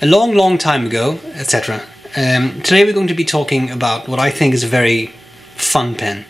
a long, long time ago, etc. Um, today we're going to be talking about what I think is a very fun pen.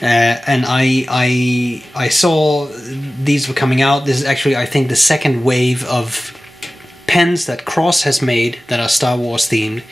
Uh, and I, I, I saw these were coming out. This is actually, I think, the second wave of pens that Cross has made that are Star Wars themed.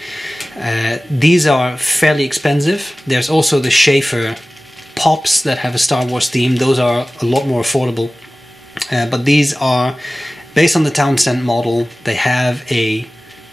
Uh, these are fairly expensive. There's also the Sheaffer pops that have a Star Wars theme. Those are a lot more affordable. Uh, but these are based on the Townsend model. They have a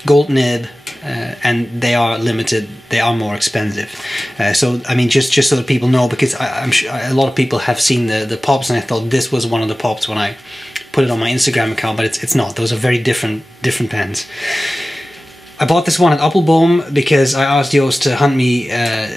gold nib. Uh, and they are limited. They are more expensive. Uh, so I mean, just just so that people know, because I, am sure a lot of people have seen the the pops, and I thought this was one of the pops when I put it on my Instagram account, but it's it's not. Those are very different different pens. I bought this one at Appelboom because I asked Joost to hunt me uh,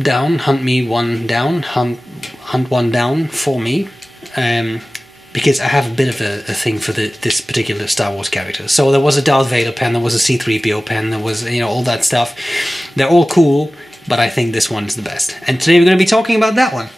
down, hunt me one down, hunt hunt one down for me. Um, because I have a bit of a, a thing for the, this particular Star Wars character. So there was a Darth Vader pen, there was a C3PO pen, there was you know all that stuff. They're all cool, but I think this one is the best. And today we're going to be talking about that one.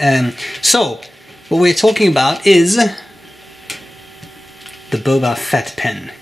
Um, so what we're talking about is the Boba Fett pen.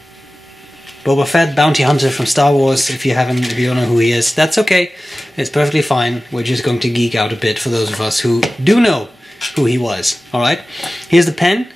Boba Fett, bounty hunter from Star Wars. If you haven't, if you don't know who he is, that's okay. It's perfectly fine. We're just going to geek out a bit for those of us who do know who he was. All right. Here's the pen.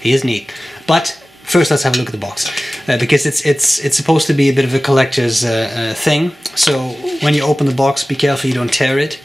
He is neat, but first let's have a look at the box uh, because it's it's it's supposed to be a bit of a collector's uh, uh, thing. So when you open the box, be careful you don't tear it.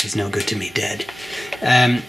He's no good to me, dead. Um,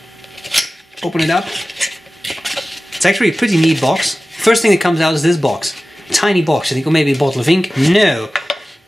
open it up. It's actually a pretty neat box. First thing that comes out is this box. Tiny box. I think, or maybe a bottle of ink. No,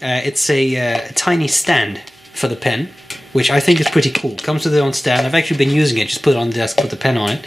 uh, it's a uh, tiny stand for the pen, which I think is pretty cool. Comes with its own stand. I've actually been using it. Just put it on the desk, put the pen on it.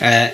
Uh,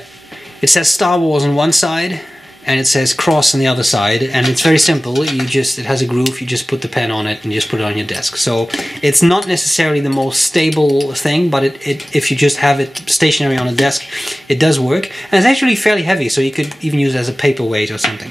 it says Star Wars on one side, and it says cross on the other side and it's very simple you just it has a groove you just put the pen on it and just put it on your desk so it's not necessarily the most stable thing but it, it if you just have it stationary on a desk it does work and it's actually fairly heavy so you could even use it as a paperweight or something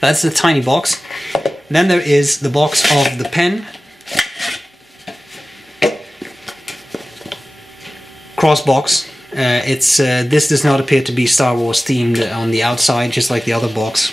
that's the tiny box then there is the box of the pen cross box uh, it's uh, this does not appear to be Star Wars themed on the outside, just like the other box.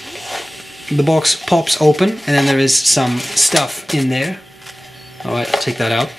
The box pops open, and then there is some stuff in there. All right, take that out.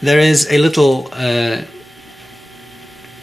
There is a little uh,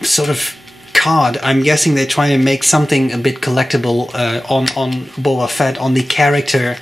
sort of card. I'm guessing they're trying to make something a bit collectible uh, on on Boba Fett on the character,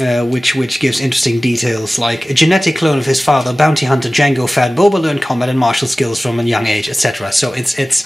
uh, which which gives interesting details like a genetic clone of his father, bounty hunter Jango Fett. Boba learned combat and martial skills from a young age, etc. So it's it's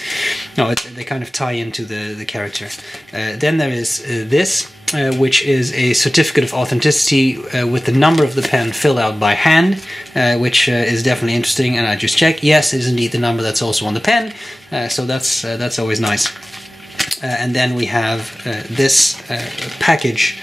no, it, they kind of tie into the the character. Uh, then there is uh, this. Uh, which is a certificate of authenticity uh, with the number of the pen filled out by hand, uh, which uh, is definitely interesting. And I just checked, yes, it is indeed the number that's also on the pen, uh, so that's uh, that's always nice. and then we have this package,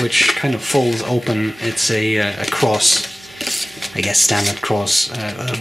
which kind of folds open. It's a, a cross, I guess, standard cross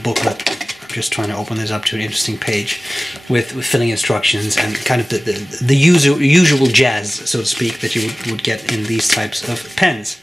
booklet just trying to open this up to an interesting page with, with filling instructions and kind of the, the, the usual, usual jazz, so to speak, that you would, would get in these types of pens.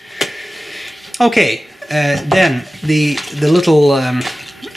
Okay, uh, then the, the little um,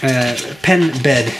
uh, pen bed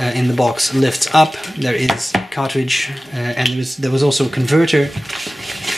uh, in the box lifts up. There is cartridge, uh, and there was, there was also a converter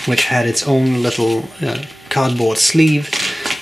which had its own little uh, cardboard sleeve.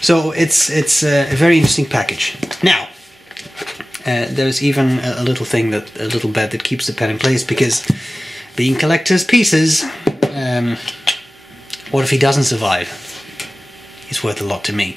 So it's it's uh, a very interesting package. Now, uh, there's even a, a, little thing that a little bed that keeps the pen in place because being collector's pieces, um, what if he doesn't survive? It's worth a lot to me.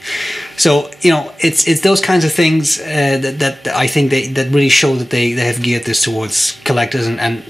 So you know, it's it's those kinds of things uh, that, that I think they that really show that they, they have geared this towards collectors and, and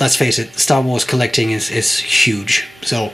let's face it, Star Wars collecting is is huge. So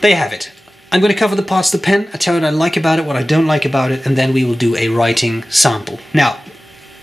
they have it. I'm going to cover the parts of the pen, I tell you what I like about it, what I don't like about it, and then we will do a writing sample. Now,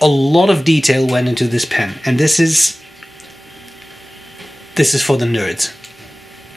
a lot of detail went into this pen, and this is this is for the nerds.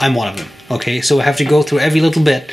I'm one of them. Okay, so we have to go through every little bit,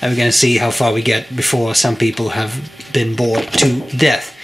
and we're gonna see how far we get before some people have been bored to death.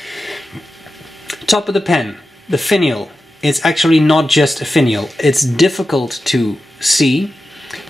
Top of the pen, the finial. It's actually not just a finial. It's difficult to see,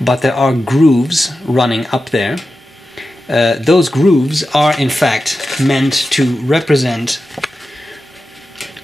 but there are grooves running up there. Uh, those grooves are in fact meant to represent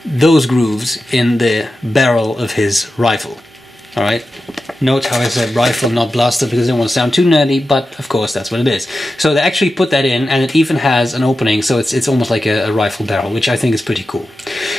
those grooves in the barrel of his rifle. All right. Note how I said rifle, not blaster, because I don't want to sound too nerdy, but of course that's what it is. So they actually put that in, and it even has an opening, so it's it's almost like a, a rifle barrel, which I think is pretty cool.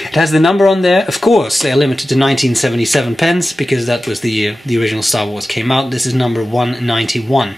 It has the number on there. Of course, they are limited to 1977 pence because that was the year the original Star Wars came out. This is number 191.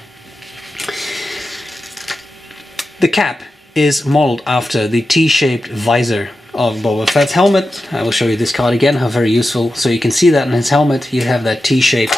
The cap is modeled after the T-shaped visor of Boba Fett's helmet. I will show you this card again, how very useful. So you can see that in his helmet, you have that T-shape.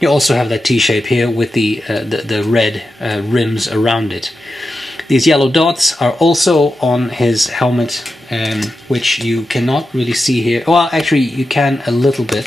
You also have that T-shape here with the, uh, the, the, red uh, rims around it. These yellow dots are also on his helmet, um, which you cannot really see here. Well, actually, you can a little bit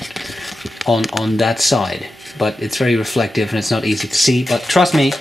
on, on that side, but it's very reflective and it's not easy to see. But trust me,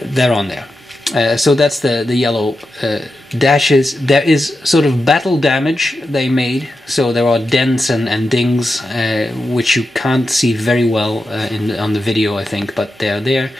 they're on there. Uh, so that's the the yellow uh, dashes. There is sort of battle damage they made, so there are dents and, and dings uh, which you can't see very well uh, in on the video, I think, but they're there.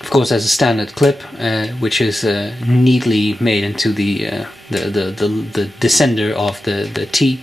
Of course, there's a standard clip uh, which is neatly made into the, the, the the the descender of the the T.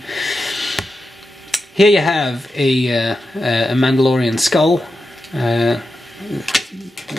Here you have a a Mandalorian skull.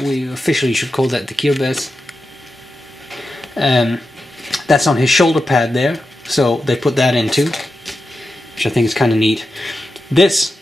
we officially should call that the kyr'bes um, that's on his shoulder pad there, so they put that in too, which I think is kind of neat. This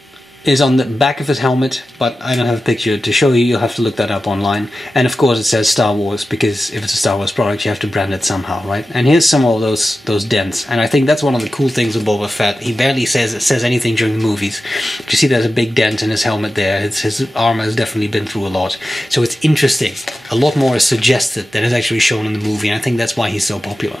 is on the back of his helmet, but I don't have a picture to show you. You'll have to look that up online. And of course, it says Star Wars because if it's a Star Wars product, you have to brand it somehow, right? And here's some of those those dents. And I think that's one of the cool things of Boba Fett. He barely says says anything during the movies. But you see, there's a big dent in his helmet there. It's, his armor has definitely been through a lot, so it's interesting. A lot more is suggested than is actually shown in the movie, and I think that's why he's so popular.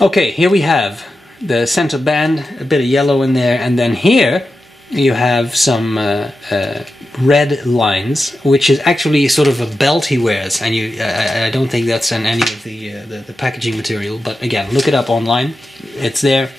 Okay, here we have the center band, a bit of yellow in there, and then here you have some uh, uh, red lines, which is actually sort of a belt he wears, and you I, I don't think that's in any of the, uh, the, the packaging material. But again, look it up online; it's there.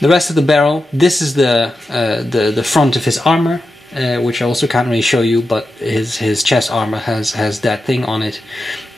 The rest of the barrel. This is the uh, the the front of his armor, uh, which I also can't really show you, but his his chest armor has has that thing on it,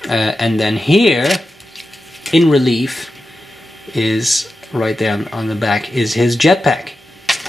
uh, and then here, in relief, is right there on, on the back is his jetpack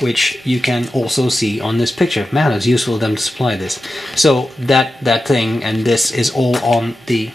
which you can also see on this picture. Man, it's useful of them to supply this. So that, that thing and this is all on the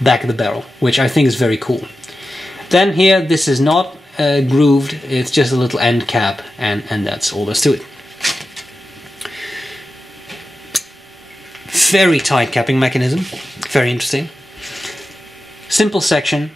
back of the barrel, which I think is very cool. Then here, this is not uh, grooved, it's just a little end cap and, and that's all there's to it. Very tight capping mechanism, very interesting. Simple section,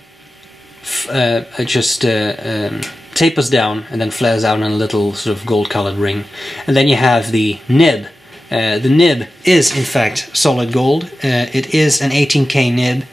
uh, just uh, um, tapers down and then flares out in a little sort of gold colored ring. And then you have the nib. Uh, the nib is in fact solid gold. Uh, it is an 18K nib.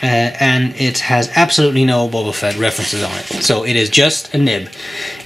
Uh, and it has absolutely no Boba Fett references on it. So it is just a nib.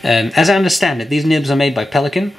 Um, as I understand it, these nibs are made by Pelikan.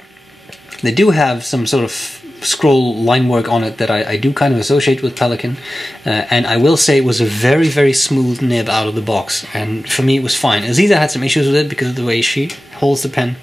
They do have some sort of scroll line work on it that I, I do kind of associate with Pelikan. Uh, and I will say it was a very, very smooth nib out of the box. And for me, it was fine. Aziza had some issues with it because of the way she holds the pen,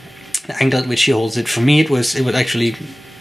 the angle at which she holds it. For me, it was it was actually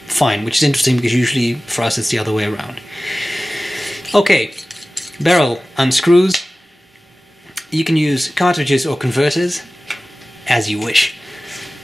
fine, which is interesting because usually for us it's the other way around. Okay, barrel unscrews. You can use cartridges or converters as you wish.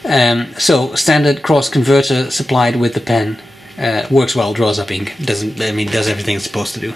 Um, so standard cross converter supplied with the pen uh, works well, draws up ink, doesn't I mean does everything it's supposed to do.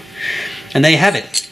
And there you have it.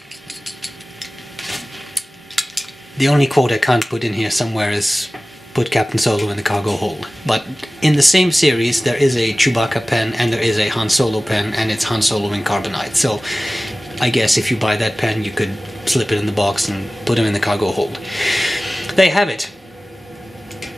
The only quote I can't put in here somewhere is put Captain Solo in the cargo hold. But in the same series there is a Chewbacca pen and there is a Han Solo pen and it's Han Solo in carbonite. So I guess if you buy that pen you could slip it in the box and put him in the cargo hold. They have it.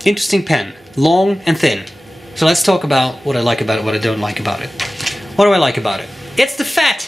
Interesting pen, long and thin. So let's talk about what I like about it, what I don't like about it. What do I like about it? It's the Fett.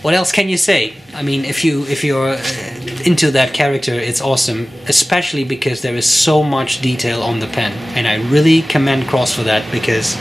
What else can you say? I mean, if you if you're uh, into that character, it's awesome, especially because there is so much detail on the pen, and I really commend Cross for that because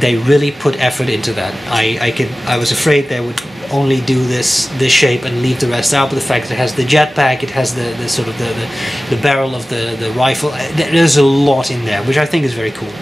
they really put effort into that. I I could I was afraid they would only do this this shape and leave the rest out, but the fact that it has the jetpack, it has the, the sort of the, the, the barrel of the, the rifle, uh, there's a lot in there, which I think is very cool.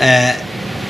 Uh,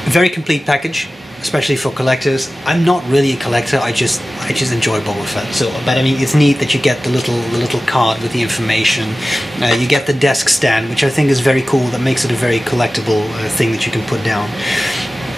very complete package. especially for collectors. I'm not really a collector. I just I just enjoy Boba Fett. So, but I mean, it's neat that you get the little the little card with the information. Uh, you get the desk stand, which I think is very cool. That makes it a very collectible uh, thing that you can put down.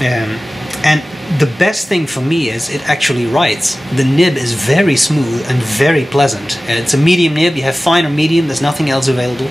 Um, and the best thing for me is it actually writes. The nib is very smooth and very pleasant. Uh, it's a medium nib. You have fine or medium. There's nothing else available.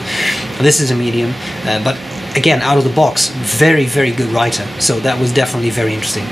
This is a medium, uh, but again, out of the box, very very good writer. So that was definitely very interesting.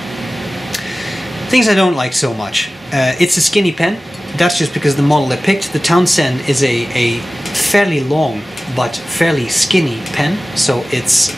Things I don't like so much. Uh, it's a skinny pen. That's just because the model I picked. The Townsend is a, a fairly long but fairly skinny pen. So it's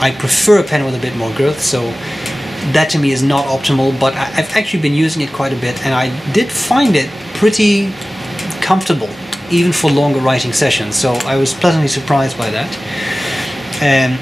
I prefer a pen with a bit more girth. So that to me is not optimal, but I, have actually been using it quite a bit and I did find it pretty comfortable, even for longer writing sessions. So I was pleasantly surprised by that. Um,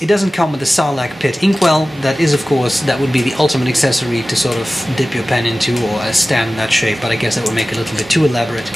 it doesn't come with the Sarlacc Pit inkwell. That is, of course, that would be the ultimate accessory to sort of dip your pen into or a stand in that shape, but I guess that would make it a little bit too elaborate.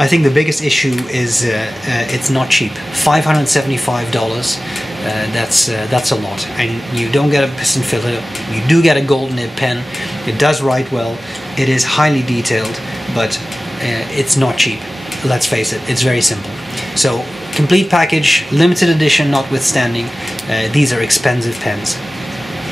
I think the biggest issue is uh, uh, it's not cheap. Five hundred seventy-five dollars. Uh, that's uh, that's a lot, and you don't get a piston filler. You do get a gold nib pen. It does write well. It is highly detailed, but uh, it's not cheap. Let's face it. It's very simple. So complete package, limited edition, notwithstanding. Uh, these are expensive pens,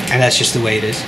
and that's just the way it is.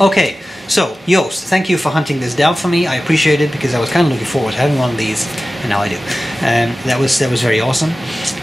Okay, so, Joost, thank you for hunting this down for me. I appreciate it because I was kind of looking forward to having one of these, and now I do. Um, that was that was very awesome.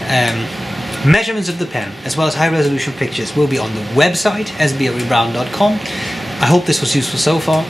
Um, measurements of the pen, as well as high resolution pictures, will be on the website sbrebrown.com. I hope this was useful so far.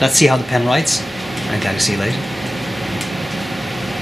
Let's see how the pen writes. I'm glad to see you later.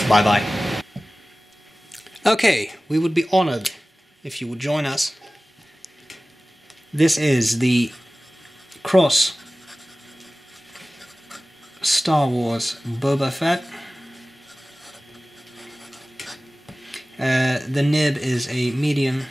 Bye bye. Okay, we would be honored if you would join us. This is the Cross Star Wars Boba Fett. Uh, the nib is a medium.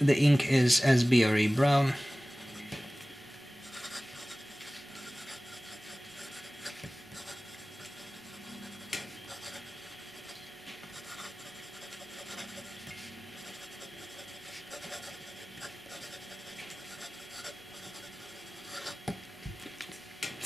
The ink is SBRE brown.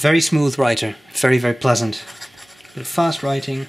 Very smooth writer, very, very pleasant. Fast writing.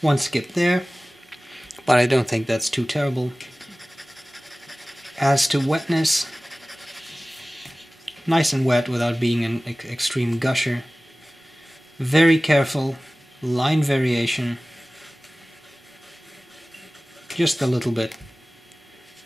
One skip there, but I don't think that's too terrible. As to wetness, nice and wet without being an extreme gusher. Very careful, line variation just a little bit.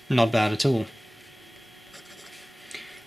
Not bad at all.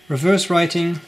Reverse writing,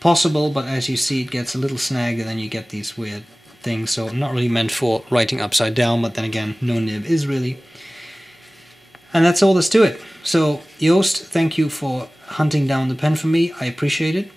possible, but as you see it gets a little snag and then you get these weird things, so not really meant for writing upside down, but then again, no nib is really. And that's all there's to it. So, Joost, thank you for hunting down the pen for me. I appreciate it.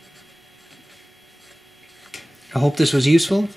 I hope this was useful,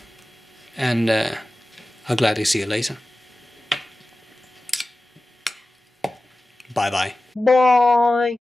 and uh, I'll gladly see you later. Bye bye. Bye.